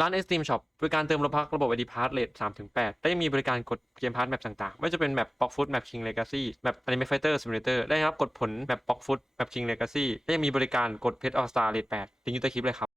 ร้าน Steam Shop บริการเติมโลพักระบบ ID Pass เลท3ถึง8และยังมีบริการกดเกมพาร์ทแมปต่างๆ ไม่ว่าจะเป็นแมป Block Foot แมป King Legacy แมป Anime Fighter Simulator ได้รับกดผลแมป Block Foot แมป King Legacy และยังมีบริการกดเพชร All Star เลท8ลิงก์อยู่ใต้คลิปเลยครับ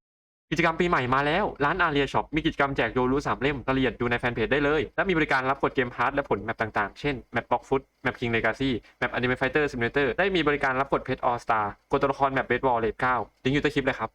กิจกรรมปีใหม่มาแล้ว ร้านอาเรียช็อปมีกิจกรรมแจกโยรู้3เล่มรายละเอียดดูในแฟนเพจได้เลย และมีบริการรับกดเกมพาร์ทและผลแมปต่างๆ เช่นแมป Block Foot แมป King Legacy แมป Anime Fighter Simulator ได้มีบริการรับกดเพชร All Star กดตัวละครแมป Baseball เลท9ลิงก์อยู่ใต้คลิปเลยครับ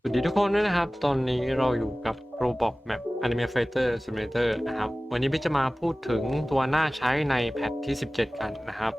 สวัสดีทุกคนด้วยนะครับ ตอนนี้เราอยู่กับ Roblox Map Anime Fighter Simulator นะครับ วันนี้พี่จะมาพูดถึงตัวหน้าใช้ในแพทที่ 17 กันนะครับ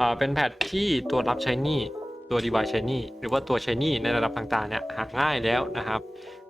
อ่าเป็นแพทที่ตัวรับใช้นี่ตัว device ใช้นี่หรือว่าตัวใช้นี่ในระดับต่างๆเนี่ยหาง่ายแล้วนะครับ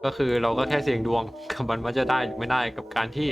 ก็คือเราก็แค่เสี่ยงดวงกับมันว่าจะได้หรือไม่ได้กับการที่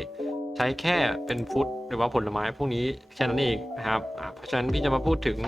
ใช้แค่เป็นฟุตหรือว่าผลไม้พวกนี้แค่นั้นเองนะครับเพราะฉะนั้นพี่จะมาพูดถึง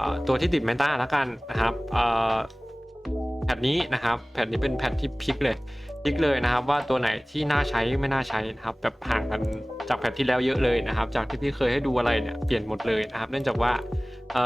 อ่าตัวที่ติดเมตาแล้วกันนะครับอ่าแพทนี้นะครับแพทนี้เป็นแพทที่พลิกเลยพลิกเลยนะครับ ว่าตัวไหนที่น่าใช้ไม่น่าใช้นะครับแบบห่างกันจากแพทที่แล้วเยอะเลยนะครับ จากที่พี่เคยให้ดูอะไรเนี่ยเปลี่ยนหมดเลยนะครับเนื่องจากว่า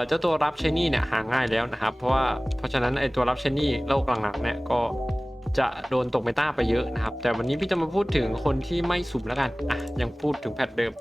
เจ้าตัวรับเชนี่เนี่ยหาง่ายแล้วนะครับ เพราะว่าเพราะฉะนั้นไอตัวรับเชนี่โลกหลังๆเนี่ยก็จะโดนตกเมตาไปเยอะนะครับ แต่วันนี้พี่จะมาพูดถึงคนที่ไม่สุ่มแล้วกันอะยังพูดถึงแพทเดิม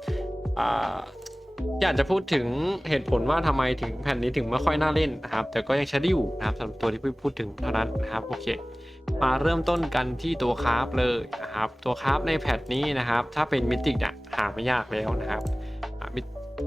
อ่อยากจะพูดถึงเหตุผลว่าทำไมถึงแผ่นนี้ถึงไม่ค่อยน่าเล่นนะครับ แต่ก็ยังใช้ได้อยู่นะครับสำหรับตัวที่พี่พูดถึงเท่านั้นนะครับโอเค มาเริ่มต้นกันที่ตัวคราฟเลยนะครับ ตัวคราฟในแพทนี้นะครับ ถ้าเป็นมิติเนี่ยหาไม่ยากแล้วนะครับ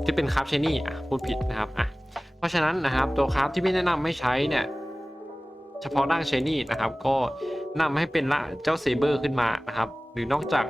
ที่เป็นคราฟเชนี่อะพูดผิดนะครับอะเพราะฉะนั้นนะครับตัวคราฟที่พี่แนะนำไม่ใช้เนี่ยเฉพาะด้านเชนี่นะครับ ก็นำให้เป็นละเจ้าเซเบอร์ขึ้นมานะครับ หรือนอกจาก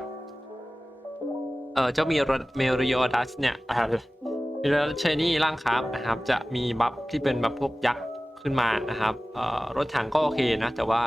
เออเจ้ามีเมริโอดัสเนี่ยอ่าเรเชนี่ร่างคราฟนะครับ จะมีบัฟที่เป็นแบบพวกยักษ์ขึ้นมานะครับเอ่อรถถังก็โอเคนะ แต่ว่า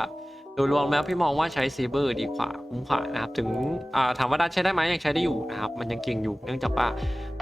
โดยรวมแล้วพี่มองว่าใช้เซเบอร์ดีกว่าคุ้มกว่านะครับ ถึงถามว่าดัสใช้ได้ไหมยังใช้ได้อยู่นะครับ มันยังเก่งอยู่เนื่องจากว่า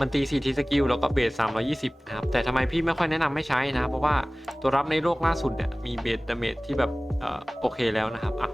มันตี4ทีสกิลแล้วก็เบส320 นะครับ แต่ทำไมพี่ไม่ค่อยแนะนำไม่ใช้นะครับ เพราะว่าตัวรับในโลกล่าสุดเนี่ยมีเบสดาเมจที่แบบอโอเคแล้วนะครับอะ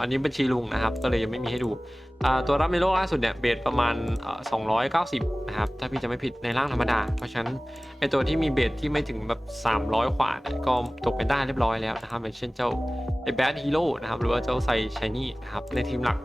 อันนี้บัญชีลุงนะครับ ก็เลยยังไม่มีให้ดูตัวรับในโลกล่าสุดเนี่ยเบสประมาณเอ่อ290 นะครับ ถ้าพี่จะไม่ผิดในร่างธรรมดา เพราะฉะนั้นไอตัวที่มีเบสที่ไม่ถึงแบบ 300ขวานก็ตกไปได้เรียบร้อยแล้วนะครับอย่างเช่นเจ้าไอแบดฮีโร่นะครับ หรือว่าเจ้าไซชายนี่นะครับ ในทีมหลัก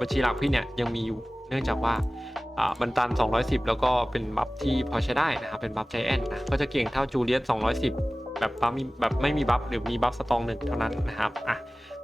บัญชีหลักพี่เนี่ยยังมีอยู่เนื่องจากว่าอ่าบันตัน 210 แล้วก็เป็นบัฟที่พอใช้ได้นะครับ เป็นบัฟใจแอนนะก็จะเก่งเท่าจูเลียส210 แบบบัฟแบบไม่มีบัฟหรือมีบัฟสตองหนึ่งเท่านั้นนะครับอะ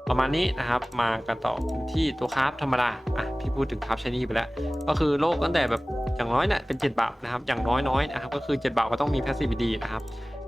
ประมาณนี้นะครับมากันต่อที่ตัวคราฟธรรมดาอะพี่พูดถึงคราฟชนี่ไปแล้ว ก็คือโลกตั้งแต่แบบอย่างน้อยเนี่ยเป็น7บาทนะครับอย่างน้อยน้อยๆนะครับก็คือ7บาทก็ต้องมี passive d นะครับ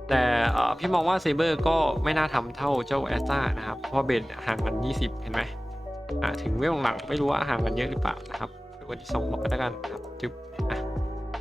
แต่พี่มองว่าเซเบอร์ก็ไม่น่าทำเท่าเจ้าแอสตานะครับเพราะเบนห่างกัน 20 เห็นไหมอะถึงเวลหลังไม่รู้ว่าห่างกันเยอะหรือเปล่านะครับว่าที่สองบอกก็แล้วกันนะครับจึ๊บอะ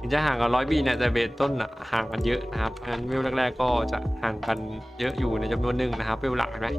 ถึงจะห่างกันร้อยบีเนี่ยแต่เบสต้นห่างกันเยอะนะครับเพราะฉะนั้นเวลแรกๆก็จะห่างกันเยอะอยู่ในจำนวนหนึ่งนะครับเวลหลังเห็นไหม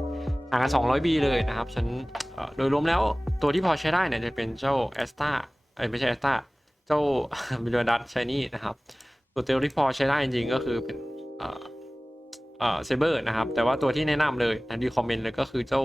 ห่างกัน 200 B เลยนะครับฉันโดยรวมแล้วตัวที่พอใช้ได้เนี่ยจะเป็นเจ้าแอสตาไม่ใช่แอสตาเจ้ามิลดัสชนี่นะครับตัวเตัวที่พอใช้ได้จริงๆก็คือเป็นเซเบอร์นะครับ แต่ว่าตัวที่แนะนำเลยนะดีคอมเมนต์เลยก็คือเจ้า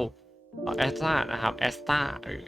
แอสตานะครับแอสตา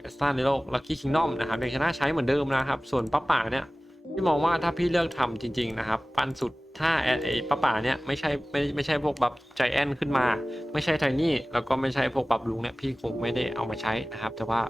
แอสตาในโลกลัคกี้คิงดอมนะครับยังชนะใช้เหมือนเดิมนะครับ ส่วนป้าป่าเนี่ย พี่มองว่าถ้าพี่เลือกทำจริง ๆ นะครับ ปันสุดถ้าไอ้ไอ้ป้าป่าเนี่ยไม่ใช่ไม่ไม่ใช่พวกแบบใจแอนขึ้นมา ไม่ใช่ไทนี่แล้วก็ไม่ใช่พวกบับลุงเนี่ยพี่คงไม่ได้เอามาใช้นะครับ แต่ว่า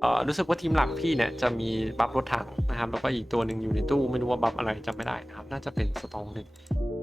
เอ่อรู้สึกว่าทีมหลักพี่เนี่ยจะมีบัฟรถถังนะครับ แล้วก็อีกตัวหนึ่งอยู่ในตู้ไม่รู้ว่าบัฟอะไรจำไม่ได้นะครับ น่าจะเป็นสตองหนึ่ง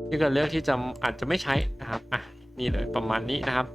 พี่ก็เลือกที่จะอาจจะไม่ใช้นะครับอะนี่เลยประมาณนี้นะครับ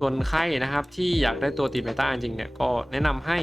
ส่วนใครนะครับที่อยากได้ตัวตีเมตาจริงเนี่ยก็แนะนำให้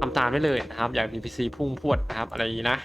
ทำตามได้เลยนะครับ อย่าก DPC พุ่งพวดนะครับอะไรอย่างนี้นะ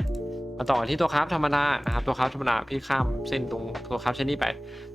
มาต่อที่ตัวคราฟธรรมดานะครับ ตัวคราฟธรรมดาพี่ข้ามเส้นตรงตัวคราฟเช่นนี้ไป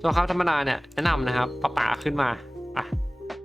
ตัวคราฟธรรมดาเนี่ยแนะนำนะครับปะป่าขึ้นมาอะ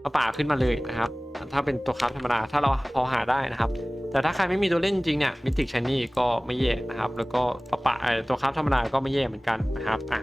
ปะป่าขึ้นมาเลยนะครับ ถ้าเป็นตัวคราฟธรรมดาถ้าเราพอหาได้นะครับ แต่ถ้าใครไม่มีตัวเล่นจริงเนี่ยมิติกชนี่ก็ไม่แย่นะครับ แล้วก็ปะป่าตัวคราฟธรรมดาก็ไม่แย่เหมือนกันนะครับอะ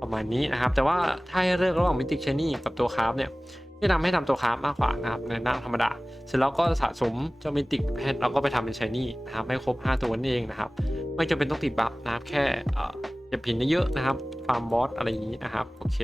ประมาณนี้นะครับ แต่ว่าถ้าให้เลือกระหว่างมิติกชนี่กับตัวคราฟเนี่ย แนะนำให้ทำตัวคราฟมากกว่านะครับในหน้าธรรมดา เสร็จแล้วก็สะสมเจ้ามิติกเพชรแล้วก็ไปทำเป็นชนี่นะครับให้ครบ 5 ตัวนั่นเองนะครับ ไม่จำเป็นต้องติดบัฟนะครับแค่เอ่ออย่าผินเยอะๆนะครับฟาร์มบอสอะไรอย่างนี้นะครับโอเค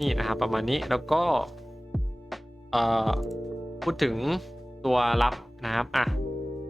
นี่นะครับประมาณนี้แล้วก็พูดถึงตัวรับนะครับอะ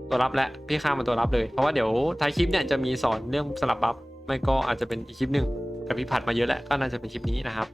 ตัวรับและพี่ข้ามมาตัวรับเลย เพราะว่าเดี๋ยวท้ายคลิปเนี่ยจะมีสอนเรื่องสลับบัฟไม่ก็อาจจะเป็นอีกคลิปหนึ่งแต่พี่ผัดมาเยอะแล้วก็น่าจะเป็นคลิปนี้นะครับ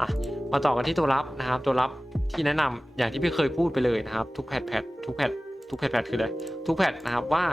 อะมาต่อกันที่ตัวรับนะครับ ตัวรับที่แนะนำอย่างที่พี่เคยพูดไปเลยนะครับ ทุกแพทแพททุกแพททุกแพทแพทคืออะไรทุกแพทนะครับว่า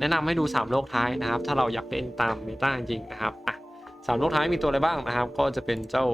แนะนำให้ดู 3 โลกท้ายนะครับ ถ้าเราอยากเล่นตามเมตาจริงนะครับอะสามโลกท้ายมีตัวอะไรบ้างนะครับ ก็จะเป็นเจ้า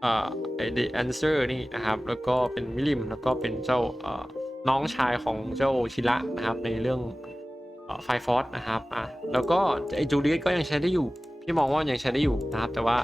เอ่อไอเดอันเซอร์นี่นะครับ แล้วก็เป็นมิลิมแล้วก็เป็นเจ้าเอ่อน้องชายของเจ้าชิระนะครับ ในเรื่องไฟฟอสนะครับอะแล้วก็ไอจูเลียสก็ยังใช้ได้อยู่ พี่มองว่ายังใช้ได้อยู่นะครับ แต่ว่า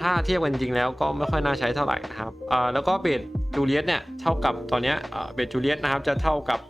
ถ้าเทียบกันจริงแล้วก็ไม่ค่อยน่าใช้เท่าไหร่นะครับแล้วก็เบสจูเลียสเนี่ยเท่ากับตอนนี้เอ่อเบสจูเลียสนะครับจะเท่ากับ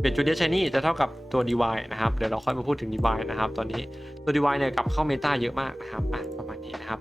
เบสจูเลียสชนี่จะเท่ากับตัว d y นะครับเดี๋ยวเราค่อยมาพูดถึง d y นะครับตอนนี้ตัว d y เนี่ยกลับเข้าเมตาเยอะมากนะครับอะประมาณนี้นะครับ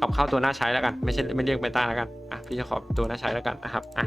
กลับเข้าตัวน่าใช้แล้วกันไม่ใช่ไม่เรียกเมตาแล้วกันอะพี่จะขอตัวน่าใช้แล้วกันนะครับอะ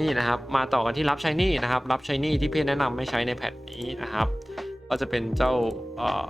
นี่นะครับมาต่อกันที่รับใช้นี่นะครับรับใช้นี่ที่พี่แนะนำไม่ใช้ในแพทนี้นะครับ ก็จะเป็นเจ้าเอ่อ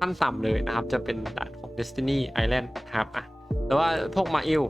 ขั้นต่ำเลยนะครับ จะเป็นด่านของ Destiny Island นะครับอะแต่ว่าพวกมาอิล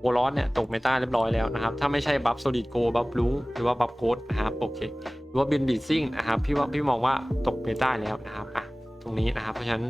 โวลอสเนี่ยตกเมตาเรียบร้อยแล้วนะครับ ถ้าไม่ใช่บัฟโซลิดโกบัฟลุงหรือว่าบัฟโคดนะครับโอเคหรือว่าบินดีซิ่งนะครับพี่ว่าพี่มองว่าตกเมตาแล้วนะครับอะตรงนี้นะครับ เพราะฉะนั้น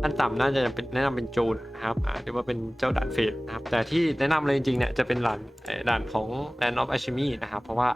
ขั้นต่ำน่าจะเป็นแนะนำเป็นโจนนะครับอะหรือว่าเป็นเจ้าด่านเฟสนะครับ แต่ที่แนะนำเลยจริงๆเนี่ยจะเป็นด่านด่านของ Land of Alchemy นะครับ เพราะว่า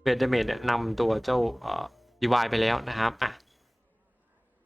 เฟสเดเมดเนี่ยนำตัวเจ้าเอ่อดีวายไปแล้วนะครับอะ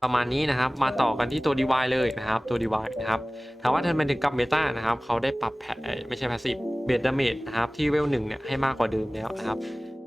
ประมาณนี้นะครับ มาต่อกันที่ตัว DY เลยนะครับ ตัว DY นะครับ ถามว่าทำไมถึงกับเมตานะครับ เขาได้ปรับแพไม่ใช่ passive เบสดาเมจนะครับ ที่เวลหนึ่งเนี่ยให้มากกว่าเดิมแล้วนะครับ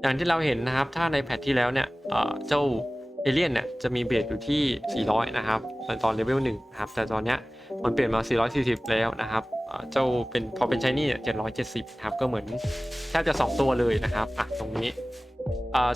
อย่างที่เราเห็นนะครับ ถ้าในแพทที่แล้วเนี่ยเจ้าเอเลียนเนี่ยจะมีเบสอยู่ที่ 400 นะครับในตอนเลเวลหนึ่งนะครับ แต่ตอนเนี้ยมันเปลี่ยนมา 440 แล้วนะครับเจ้าเป็นพอเป็นชายนี่เนี่ย770นะครับก็เหมือนแทบจะ 2 ตัวเลยนะครับอะตรงนี้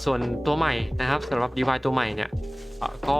ส่วนตัวใหม่นะครับสำหรับ DY ตัวใหม่เนี่ยก็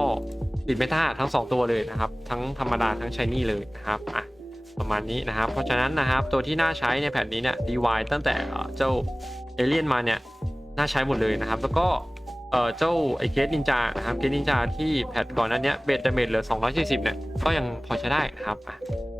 ติดเมตาทั้ง 2 ตัวเลยนะครับ ทั้งธรรมดาทั้งชายนี่เลยนะครับอะประมาณนี้นะครับ เพราะฉะนั้นนะครับตัวที่น่าใช้ในแผ่นนี้เนี่ย DY ตั้งแต่เจ้าเอเลียนมาเนี่ยน่าใช้หมดเลยนะครับ แล้วก็เออเจ้าไอเกสนินจานะครับเกสนินจาที่แพทก่อนนั้นเนี้ยเบสดาเมจเหลือ240เนี่ยก็ยังพอใช้ได้นะครับอะ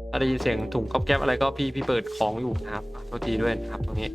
ถ้าได้ยินเสียงถุงก๊อบแก๊บอะไรก็พี่พี่เปิดของอยู่นะครับอะโทษทีด้วยนะครับตรงนี้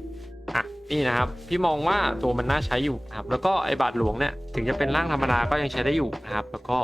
อะนี่นะครับพี่มองว่าตัวมันน่าใช้อยู่นะครับแล้วก็ไอบาทหลวงเนี่ยถึงจะเป็นร่างธรรมดาก็ยังใช้ได้อยู่นะครับ แล้วก็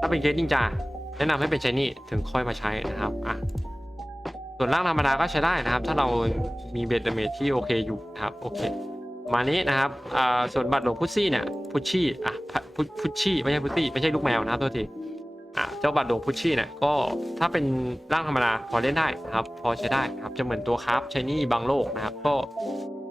ถ้าเป็นเคสนินจาแนะนำให้เป็นใช้นี่ถึงค่อยมาใช้นะครับอะส่วนร่างธรรมดาก็ใช้ได้นะครับ ถ้าเรามีเบสดาเมจที่โอเคอยู่นะครับโอเคมานี้นะครับอ่าส่วนบัตรหลวงพุชชี่เนี่ยพุชชี่อะพุพุชชี่ไม่ใช่พุชชี่ไม่ใช่ลูกแมวนะครับโทษทีอะเจ้าบัตรหลวงพุชชี่เนี่ยก็ถ้าเป็นร่างธรรมดาพอเล่นได้นะครับ พอใช้ได้ครับจะเหมือนตัวคราฟใช้นี่บางโลกนะครับ ก็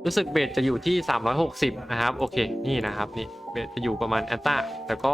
รู้สึกเบสจะอยู่ที่ 360 นะครับ โอเค นี่นะครับ นี่เบสจะอยู่ประมาณแอนต้าแต่ก็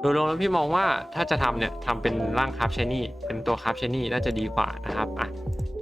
โดยรวมแล้วพี่มองว่าถ้าจะทำเนี่ยทำเป็นร่างคาราฟใช้นี่เป็นตัวคาราฟใช้นี่น่าจะดีกว่านะครับอะ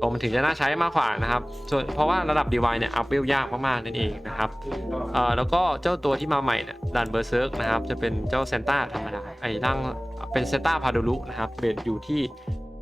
ตัวมันถึงจะน่าใช้มากกว่านะครับ ส่วนเพราะว่าระดับ DY เนี่ยอัพเวลยากมากๆนั่นเองนะครับเอ่อแล้วก็เจ้าตัวที่มาใหม่เนี่ยดันเบอร์เซิร์กนะครับจะเป็นเจ้าเซนต้าธรรมดาไอ้ร่างเป็นเซนต้าพาโดลุนะครับเบสอยู่ที่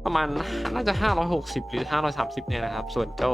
ประมาณน่าจะ 560 หรือ 530 เนี่ยนะครับ ส่วนเจ้า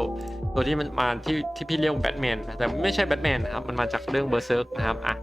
ตัวที่มันมาที่ที่พี่เรียกแบทแมนแต่ไม่ใช่แบทแมนนะครับ มันมาจากเรื่องเบอร์เซิร์กนะครับ อะ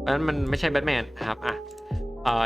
เพราะฉะนั้นมันไม่ใช่แบทแมนนะครับ อะ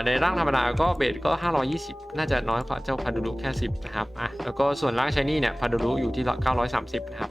ในร่างธรรมดาก็เบสก็ 520 น่าจะน้อยกว่าเจ้าพาโดลุแค่ 10 นะครับอะแล้วก็ส่วนร่างชายนี่เนี่ยพาโดลุอยู่ที่ 930 นะครับ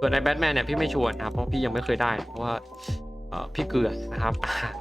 ส่วนในแบทแมนเนี่ยพี่ไม่ชวนนะครับเพราะพี่ยังไม่เคยได้ เพราะว่าพี่เกลือนะครับ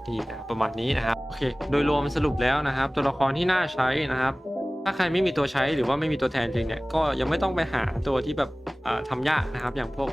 นี่นะครับประมาณนี้นะครับโอเคโดยรวมสรุปแล้วนะครับ ตัวละครที่น่าใช้นะครับ ถ้าใครไม่มีตัวใช้หรือว่าไม่มีตัวแทนจริงเนี่ยก็ยังไม่ต้องไปหาตัวที่แบบอ่าทำยากนะครับ อย่างพวก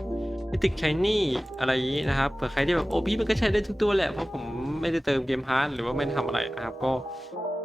พิติกชายนี่อะไรนี้นะครับเผื่อใครที่แบบโอ้พี่มันก็ใช้ได้ทุกตัวแหละเพราะผมไม่ได้เติมเกมฮาร์ดหรือว่าไม่ได้ทำอะไรนะครับ ก็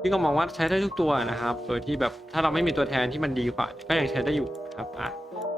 พี่ก็มองว่าใช้ได้ทุกตัวนะครับโดยที่แบบถ้าเราไม่มีตัวแทนที่มันดีกว่าก็ยังใช้ได้อยู่ครับอะ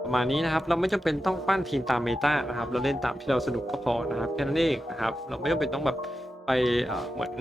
ประมาณนี้นะครับเราไม่จำเป็นต้องปั้นทีมตามเมตานะครับ เราเล่นตามที่เราสนุกก็พอนะครับแค่นั้นเองนะครับ เราไม่จำเป็นต้องแบบไปเหมือน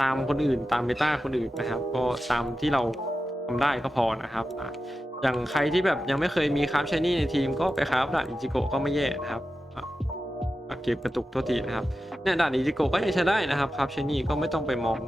ตามคนอื่นตามเมตาคนอื่นนะครับ ก็ตามที่เราทำได้ก็พอนะครับอะ อย่างใครที่แบบยังไม่เคยมีคราฟชานี่ในทีมก็ไปคราฟด่านอิจิโกะก็ไม่แย่นะครับอะอะเก็บกระตุกโทษทีนะครับเนี่ยด่านอิจิโกะก็ยังใช้ได้นะครับคราฟชานี่ก็ไม่ต้องไปมอง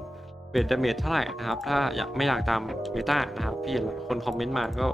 เบสดาเมจเท่าไหร่นะครับ ถ้าอยากไม่อยากตามเมตานะครับ พี่หลายคนคอมเมนต์มาก็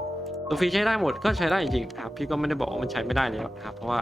ตัวฟรีใช้ได้หมดก็ใช้ได้จริงครับ พี่ก็ไม่ได้บอกว่ามันใช้ไม่ได้แล้วนะครับ เพราะว่า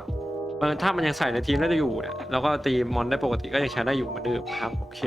ถ้ามันยังใส่ในทีมได้อยู่เนี่ยแล้วก็ตีมอนได้ปกติก็ยังใช้ได้อยู่เหมือนเดิมครับ โอเค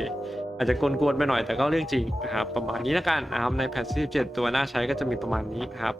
อาจจะกวนๆไปหน่อยแต่ก็เรื่องจริงนะครับประมาณนี้ละกันนะครับในแพทซี7ตัวน่าใช้ก็จะมีประมาณนี้ครับ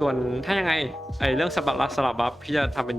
ส่วนถ้ายังไงไอเรื่องสลับลับสลับบัฟพี่จะทำเป็น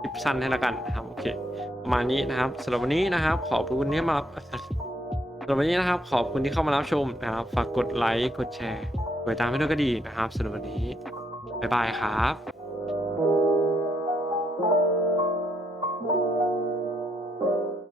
คลิปสั้นให้ละกันนะครับโอเค ประมาณนี้นะครับสำหรับวันนี้นะครับ ขอบคุณที่มาสำหรับวันนี้นะครับ ขอบคุณที่เข้ามารับชมนะครับ ฝากกดไลค์กดแชร์กดติดตามให้ด้วยก็ดีนะครับสำหรับวันนี้บ๊ายบายครับ